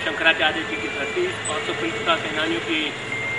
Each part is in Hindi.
शंकराचार्य जी की धरती और स्वतंत्रता सेनानियों की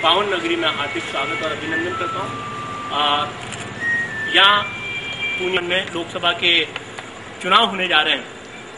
पावन नगरी में हार्दिक स्वागत और अभिनंदन करता हूँ। यहाँ पुणे में लोकसभा के चुनाव होने जा रहे हैं।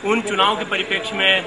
उन चुनाव के परिप्रेक्ष्य में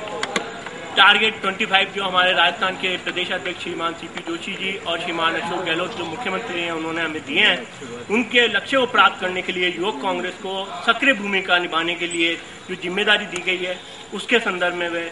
टारगेट 25 जो हमारे राजस्थान के प्रदेश अध्यक्ष श्रीमान सीपी जोशी जी और श्रीमान अशोक गहलोत जो मुख्यमंत्री हैं, उन्होंने हमें दिए हैं। उनके लक्ष्य को प्राप्त करने के लिए युवक कांग्रेस को सक्रिय भूमिका निभाने के लिए जो ज़िम्मेदारी दी गई है, उसके संदर्भ में वे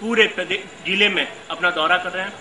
पूरे ज़िले में अपना दौरा कर रहे हैं।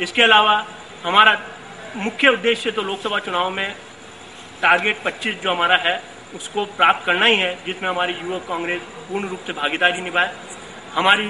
इसके अलावा हमारा मुख्य उद्देश्य तो लोकसभा चुनाव में टारगेट 25 जो हमारा है, उसको प्राप्त करना ही है, जिसमें हमारी युवक कांग्रेस पूर्ण रूप से भागीदारी निभाए। हमारी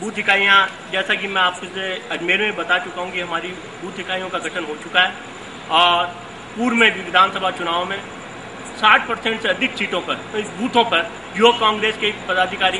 बूथ इकाइयाँ, जैसा कि मैं आपसे अजमेर में बता चुका हूँ कि हमारी बूथ इकाइयों का गठन हो चुका है, और पूर्व में भी विधानसभा चुनाव में 60 परसेंट से अधिक सीटों पर तो बूथों पर युवक कांग्रेस के पदाधिकारी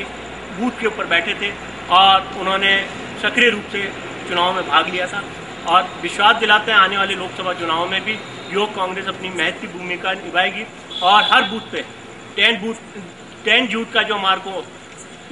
बूथ के ऊपर बैठे थे। और उन्होंने सक्रिय रूप से चुनाव में भाग लिया था। और विश्वास दिलाते हैं आने वाले लोकसभा चुनाव में भी, युवक कांग्रेस अपनी महत्वपूर्ण भूमिका निभाएगी और हर बूथ पे टेन बूथ टेन जूथ का जो हमारे को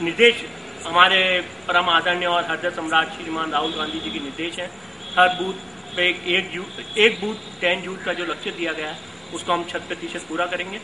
निर्देश, हमारे परम आदरणीय और हृदय सम्राट श्रीमान राहुल गांधी जी के निर्देश हैं। हर बूथ पे एक जूथ एक बूथ टेन जूथ का जो लक्ष्य दिया गया है, उसको हम शत प्रतिशत पूरा करेंगे।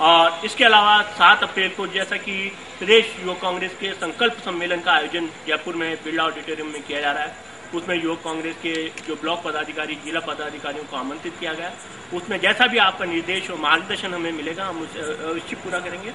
और इसके अलावा सात अप्रैल को जैसा कि प्रदेश युवक कांग्रेस के संकल्प सम्मेलन का आयोजन जयपुर में बिरला ऑडिटोरियम में किया जा रहा है। उसमें युवक कांग्रेस के जो ब्लॉक पदाधिकारी, जिला पदाधिकारियों को आमंत्रित किया गया। उसमें जैसा भी आपका निर्देश और मार्गदर्शन हमें मिलेगा, हम उसे अवश्य पूरा करेंगे।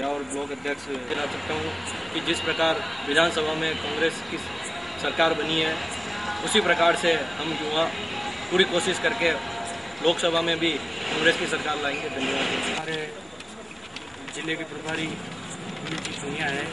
या और ब्लॉक अध्यक्ष कहना सकता हूँ कि जिस प्रकार विधानसभा में कांग्रेस की सरकार बनी है, उसी प्रकार से हम युवा पूरी कोशिश करके लोकसभा में भी कांग्रेस की सरकार लाएँगे, धन्यवाद। हमारे ज़िले के प्रभारी जी सोनिया है।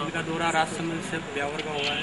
उनका दौरा राजसमंद से ब्यावर का हुआ है।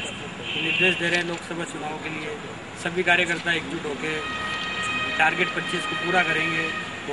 निर्देश दे रहे हैं लोकसभा चुनाव के लिए। सभी कार्यकर्ता एकजुट होकर टारगेट 25 को पूरा करेंगे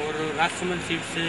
और राजसमंद सीट से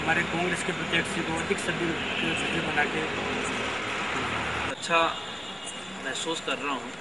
हमारे कांग्रेस के प्रत्याशी को अधिक सभ्य सभ्य बना के अच्छा महसूस कर रहा हूँ।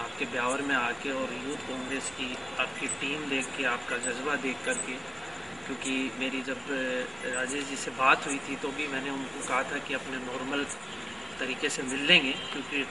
आपके ब्यावर में आके और यूथ कांग्रेस की आपकी टीम देख के, आपका जज्बा देख करके, क्योंकि मेरी जब राजेश जी से बात हुई थी तो भी मैंने उनको कहा था कि अपने नॉर्मल तरीके से मिल लेंगे, क्योंकि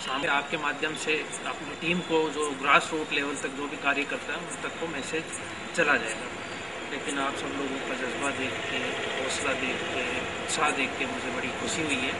सामने आपके माध्यम से अपनी टीम को जो ग्रास रूट लेवल तक जो भी कार्य करता है, उन तक को मैसेज चला जाएगा। लेकिन आप सब लोगों का जज्बा देख के, हौसला देख के, उत्साह देख के मुझे बड़ी खुशी हुई है।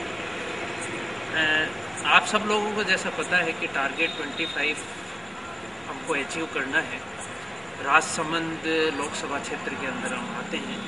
आप सब लोगों को जैसा पता है कि टारगेट 25 हमको अचीव करना है। राजसमंद लोकसभा क्षेत्र के अंदर हम आते हैं।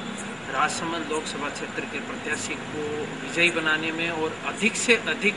राजसमंद लोकसभा क्षेत्र के प्रत्याशी को विजयी बनाने में और अधिक से अधिक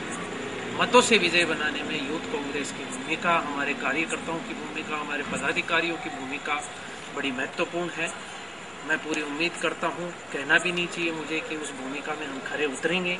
मतों से विजय बनाने में यूथ कांग्रेस की भूमिका, हमारे कार्यकर्ताओं की भूमिका, हमारे पदाधिकारियों की भूमिका बड़ी महत्वपूर्ण है। मैं पूरी उम्मीद करता हूँ, कहना भी नहीं चाहिए मुझे कि उस भूमिका में हम खरे उतरेंगे।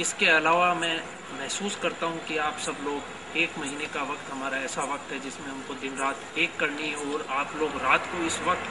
इसके अलावा मैं महसूस करता हूँ कि आप सब लोग एक महीने का वक्त हमारा ऐसा वक्त है जिसमें हमको दिन रात एक करनी है और आप लोग रात को इस वक्त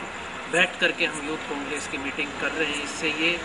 बैठ करके हम यूथ कांग्रेस की मीटिंग कर रहे हैं। इससे ये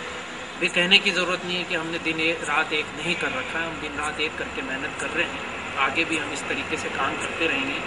भी कहने की ज़रूरत नहीं है कि हमने दिन ए- रात एक नहीं कर रखा है, हम दिन रात एक करके मेहनत कर रहे हैं। आगे भी हम इस तरीके से काम करते रहेंगे।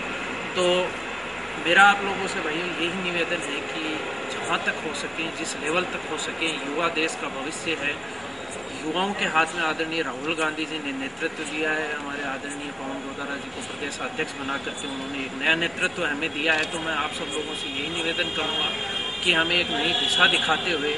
तो मेरा आप लोगों से भाइयों यही निवेदन है कि जहाँ तक हो सके, जिस लेवल तक हो सके, युवा देश का भविष्य है युवाओं के हाथ में आदरणीय राहुल गांधी जी ने नेतृत्व दिया है, हमारे आदरणीय पवन गोदारा जी को प्रदेश अध्यक्ष बना करके उन्होंने एक नया नेतृत्व हमें दिया है। तो मैं आप सब लोगों से यही निवेदन करूँगा कि हमें एक नई दिशा दिखाते हुए,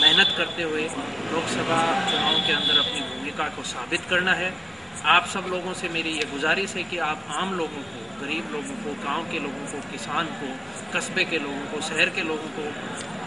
मेहनत करते हुए लोकसभा चुनाव के अंदर अपनी भूमिका को साबित करना है। आप सब लोगों से मेरी ये गुजारिश है कि आप आम लोगों को, गरीब लोगों को, गाँव के लोगों को, किसान को, कस्बे के लोगों को, शहर के लोगों को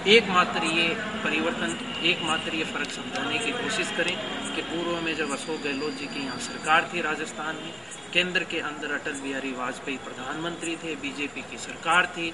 एकमात्र ये परिवर्तन, एकमात्र ये फ़र्क समझाने की कोशिश करें कि पूर्व में जब अशोक गहलोत जी की यहाँ सरकार थी राजस्थान में, केंद्र के अंदर अटल बिहारी वाजपेयी प्रधानमंत्री थे, बीजेपी की सरकार थी,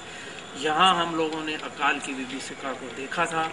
यहाँ हम लोगों ने अकाल की विभीषिका को देखा था।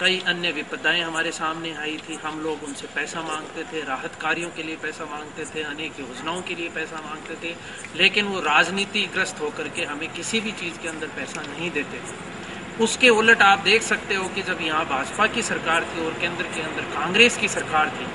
कई अन्य विपदाएँ हमारे सामने आई थी, हम लोग उनसे पैसा मांगते थे, राहत कार्यों के लिए पैसा मांगते थे, अनेक योजनाओं के लिए पैसा मांगते थे, लेकिन वो राजनीतिग्रस्त होकर के हमें किसी भी चीज़ के अंदर पैसा नहीं देते। थे उसके उलट आप देख सकते हो कि जब यहाँ भाजपा की सरकार थी और केंद्र के अंदर कांग्रेस की सरकार थी,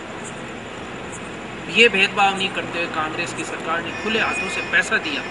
ये भेदभाव नहीं करते हुए कांग्रेस की सरकार ने खुले हाथों से पैसा दिया।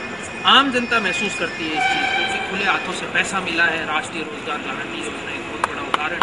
आम जनता महसूस करती है इस चीज़ को कि खुले हाथों से पैसा मिला है, राष्ट्रीय रोज़गार गारंटी योजना एक बहुत बड़ा उदाहरण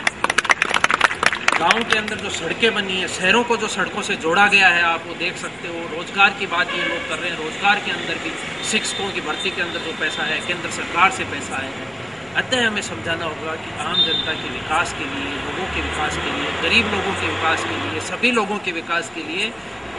गाँव के अंदर जो सड़कें बनी है, शहरों को जो सड़कों से जोड़ा गया है, आप वो देख सकते हो। रोज़गार की बात ये लोग कर रहे हैं, रोज़गार के अंदर भी शिक्षकों की भर्ती के अंदर जो पैसा है, केंद्र सरकार से पैसा आया है। अतः हमें समझाना होगा कि आम जनता के विकास के लिए, लोगों के विकास के लिए, गरीब लोगों के विकास के लिए, सभी लोगों के विकास के लिए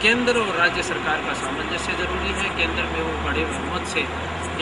केंद्र और राज्य सरकार का सामंजस्य ज़रूरी है। केंद्र में वो बड़े बहुमत से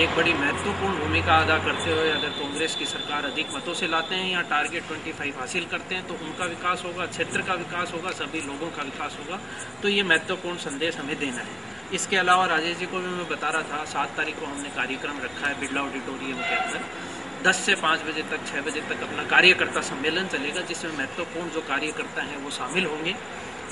एक बड़ी महत्वपूर्ण भूमिका अदा करते हुए अगर कांग्रेस की सरकार अधिक मतों से लाते हैं या टारगेट 25 हासिल करते हैं तो उनका विकास होगा, क्षेत्र का विकास होगा, सभी लोगों का विकास होगा। तो ये महत्वपूर्ण संदेश हमें देना है। इसके अलावा राजेश जी को भी मैं बता रहा था, सात तारीख को हमने कार्यक्रम रखा है बिरला ऑडिटोरियम के अंदर। दस से पाँच बजे तक छः बजे तक अपना कार्यकर्ता सम्मेलन चलेगा, जिसमें महत्वपूर्ण जो कार्यकर्ता हैं वो शामिल होंगे।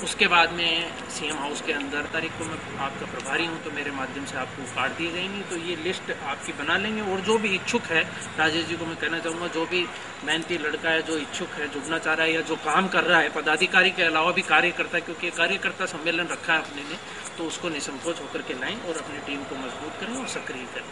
उसके बाद में सीएम हाउस के अंदर, तारीख को मैं आपका प्रभारी हूँ तो मेरे माध्यम से आपको कार्ड दिए जाएँगे। तो ये लिस्ट आपकी बना लेंगे। और जो भी इच्छुक है, राजेश जी को मैं कहना चाहूँगा, जो भी मेहनती लड़का है, जो इच्छुक है, जुड़ना चाह रहा है या जो काम कर रहा है, पदाधिकारी के अलावा भी कार्यकर्ता, क्योंकि कार्यकर्ता सम्मेलन रखा है अपने ने तो उसको निसंकोच होकर के लाएँ और अपनी टीम को मज़बूत करें और सक्रिय करें।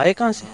आए कहाँ से?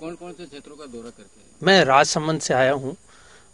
कौन कौन से क्षेत्रों का दौरा करके मैं राजसमंद से आया हूँ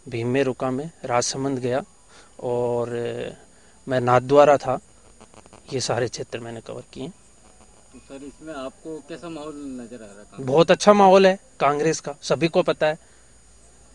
भीम में रुका में राजसमंद गया और मैं नाथद्वारा था। ये सारे क्षेत्र मैंने कवर किए। तो सर इसमें आपको कैसा माहौल नज़र आ रहा है? बहुत अच्छा माहौल है कांग्रेस का सभी को पता है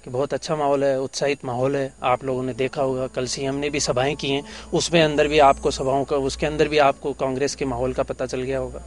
कि बहुत अच्छा माहौल है उत्साहित माहौल है। आप लोगों ने देखा होगा कल सीएम ने भी सभाएँ की हैं उसमें अंदर भी आपको सभाओं का उसके अंदर भी आपको कांग्रेस के माहौल का पता चल गया होगा।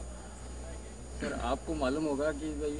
सर आपको मालूम होगा कि भाई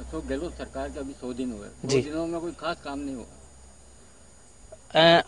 अशोक गहलोत सरकार के अभी सौ दिन हुए। जी। दिनों में कोई खास काम नहीं हुआ।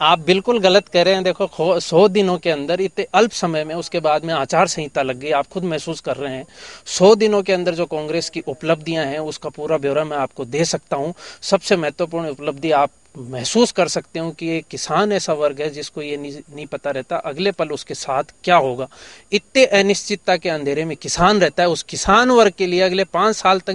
आप बिल्कुल गलत कह रहे हैं देखो सौ दिनों के अंदर इतने अल्प समय में उसके बाद में आचार संहिता लग गई आप खुद महसूस कर रहे हैं। सौ दिनों के अंदर जो कांग्रेस की उपलब्धियाँ हैं उसका पूरा ब्यौरा मैं आपको दे सकता हूँ। सबसे महत्वपूर्ण उपलब्धि आप महसूस कर सकते हो कि एक किसान ऐसा वर्ग है जिसको ये नहीं, नहीं पता रहता अगले पल उसके साथ क्या होगा। इतने अनिश्चितता के अंधेरे में किसान रहता है उस किसान वर्ग के लिए अगले पाँच साल तक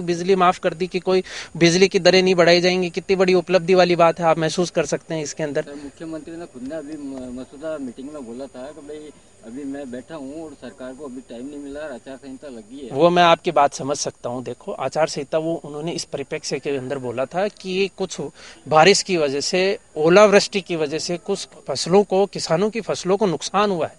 बिजली माफ़ कर दी कि कोई बिजली की दरें नहीं बढ़ाई जाएँगी कितनी बड़ी उपलब्धि वाली बात है आप महसूस कर सकते हैं इसके अंदर। मुख्यमंत्री ने खुद ने अभी मसूदा मीटिंग में बोला था कि भाई अभी मैं बैठा हूँ और सरकार को अभी टाइम नहीं मिला आचार संहिता लगी है। वो मैं आपकी बात समझ सकता हूँ। देखो, आचार संहिता वो उन्होंने इस परिप्रेक्ष्य के अंदर बोला था कि कुछ बारिश की वजह से, ओलावृष्टि की वजह से कुछ फ़सलों को, किसानों की फ़सलों को नुकसान हुआ है।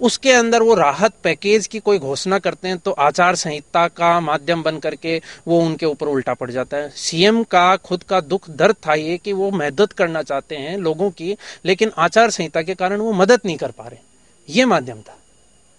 उसके अंदर वो राहत पैकेज की कोई घोषणा करते हैं तो आचार संहिता का माध्यम बन करके वो उनके ऊपर उल्टा पड़ जाता है। सीएम का, खुद का दुख दर्द था ये कि वो मदद करना चाहते हैं लोगों की, लेकिन आचार संहिता के कारण वो मदद नहीं कर पा रहे। ये माध्यम था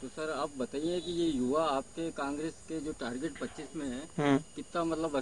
तो सर आप बताइए कि ये युवा आपके कांग्रेस के जो टारगेट 25 में है हम्म। कितना मतलब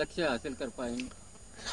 लक्ष्य हासिल कर पाएँगे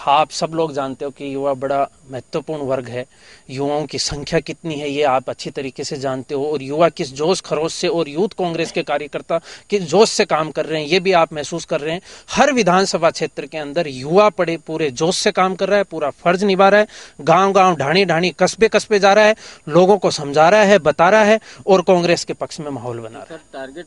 आप सब लोग जानते हो कि युवा बड़ा महत्वपूर्ण वर्ग है। युवाओं की संख्या कितनी है, ये आप अच्छी तरीके से जानते हो। और युवा किस जोश खरोश से और यूथ कांग्रेस के कार्यकर्ता किस जोश से काम कर रहे हैं, ये भी आप महसूस कर रहे हैं। हर विधानसभा क्षेत्र के अंदर युवा पड़े, पूरे जोश से काम कर रहा है, पूरा फ़र्ज़ निभा रहा है। गाँव गाँव ढाणी ढाणी कस्बे कस्बे जा रहा है, लोगों को समझा रहा है, बता रहा है और कांग्रेस के पक्ष में माहौल बना रहा है। टारगेट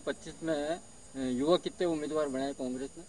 पच्चीस में युवा कितने उम्मीदवार बनाए कांग्रेस ने?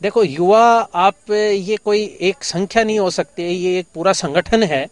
देखो युवा आप ये कोई एक संख्या नहीं हो सकती है ये एक पूरा संगठन है।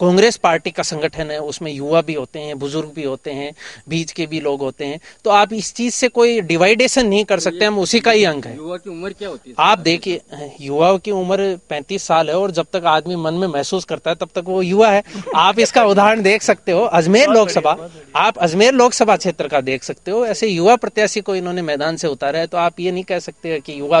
कांग्रेस पार्टी का संगठन है उसमें युवा भी होते हैं बुज़ुर्ग भी होते हैं बीच के भी लोग होते हैं। तो आप इस चीज़ से कोई डिवाइडेशन नहीं कर सकते हम उसी का ही अंग है। युवा की उम्र क्या होती है? आप देखिए युवाओं की उम्र 35 साल है और जब तक आदमी मन में महसूस करता है तब तक वो युवा है। आप इसका उदाहरण देख सकते हो अजमेर लोकसभा। आप अजमेर लोकसभा क्षेत्र का देख सकते हो ऐसे युवा प्रत्याशी को इन्होंने मैदान से उतारा है तो आप ये नहीं कह सकते कि युवा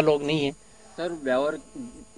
लोग नहीं है। सर ब्यावर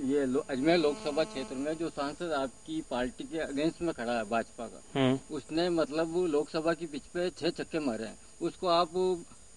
ये लो, अजमेर लोकसभा क्षेत्र में जो सांसद आपकी पार्टी के अगेंस्ट में खड़ा है भाजपा का हम्म। उसने मतलब लोकसभा की पिच पे छह छक्के मारे हैं। उसको आप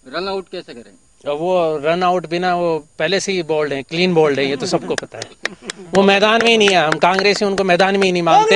रन आउट कैसे करें वो रन आउट बिना वो पहले से ही बोल्ड है क्लीन बोल्ड है ये तो सबको पता है। वो मैदान में ही नहीं है हम कांग्रेसी उनको मैदान में ही नहीं मानते।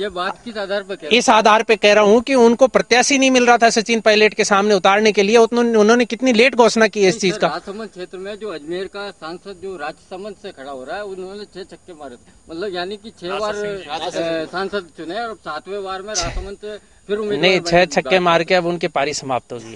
ये बात किस आधार पर कह इस आधार पे कह रहा हूँ कि उनको प्रत्याशी नहीं मिल रहा था सचिन पायलट के सामने उतारने के लिए उन्होंने उन्होंने कितनी लेट घोषणा की इस चीज़ का। राजसमंद क्षेत्र में जो अजमेर का सांसद जो राजसमंद से खड़ा हो रहा है उन्होंने छह छक्के मारे मतलब यानी कि छह बार सांसद चुने और सातवें बार में राजसमंद से फिर नहीं छह छक्के मार के अब उनकी पारी समाप्त हो गई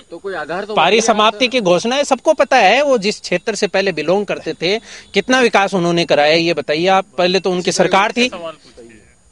तो कोई आधार तो पारी समाप्ति की घोषणा है सबको पता है वो जिस क्षेत्र से पहले बिलोंग करते थे कितना विकास उन्होंने कराया ये बताइए आप। पहले तो उनकी सरकार थी।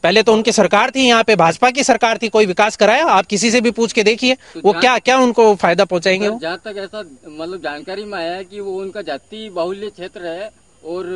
पहले तो उनकी सरकार थी यहाँ पे भाजपा की सरकार थी कोई विकास कराया? आप किसी से भी पूछ के देखिए तो वो क्या क्या उनको फ़ायदा पहुंचाएँगे जहाँ तक ऐसा मतलब जानकारी में आया है कि वो उनका जाति बाहुल्य क्षेत्र है और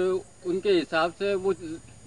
उनके हिसाब से वो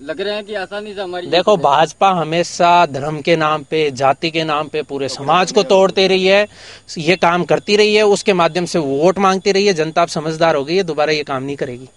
लग रहे हैं कि आसानी से हमारी देखो भाजपा हमेशा धर्म के नाम पे जाति के नाम पे पूरे समाज को तोड़ते रही है ये काम करती रही है उसके माध्यम से वोट मांगती रही है जनता अब समझदार हो गई है दोबारा ये काम नहीं करेगी।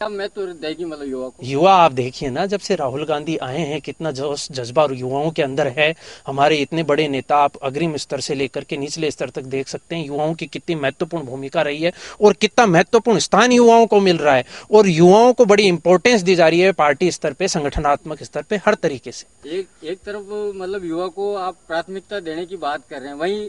क्या मैं तो देगी मतलब युवा को। युवा आप देखिए ना जब से राहुल गांधी आए हैं कितना जोश जज्बा युवाओं के अंदर है। हमारे इतने बड़े नेता आप अग्रिम स्तर से लेकर के निचले स्तर तक देख सकते हैं युवाओं की कितनी महत्वपूर्ण भूमिका रही है और कितना महत्वपूर्ण स्थान युवाओं को मिल रहा है। और युवाओं को बड़ी इंपॉर्टेंस दी जा रही है पार्टी स्तर पे संगठनात्मक स्तर पे हर तरीके से। एक एक तरफ़ मतलब युवा को आप प्राथमिकता देने की बात कर रहे हैं वहीं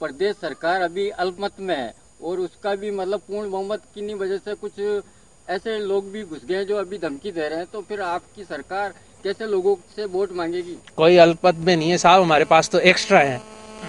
प्रदेश सरकार अभी अल्पमत में है और उसका भी मतलब पूर्ण बहुमत की वजह से कुछ ऐसे लोग भी घुस गए जो अभी धमकी दे रहे हैं तो फिर आपकी सरकार कैसे लोगों से वोट मांगेगी? कोई अल्पत में नहीं है साहब, हमारे पास तो एक्स्ट्रा है।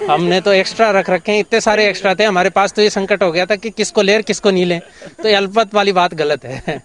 हमने तो एक्स्ट्रा रख रखे हैं, इतने सारे एक्स्ट्रा थे, हमारे पास तो ये संकट हो गया था कि किसको ले किसको नहीं ले। तो अल्पत वाली बात गलत है।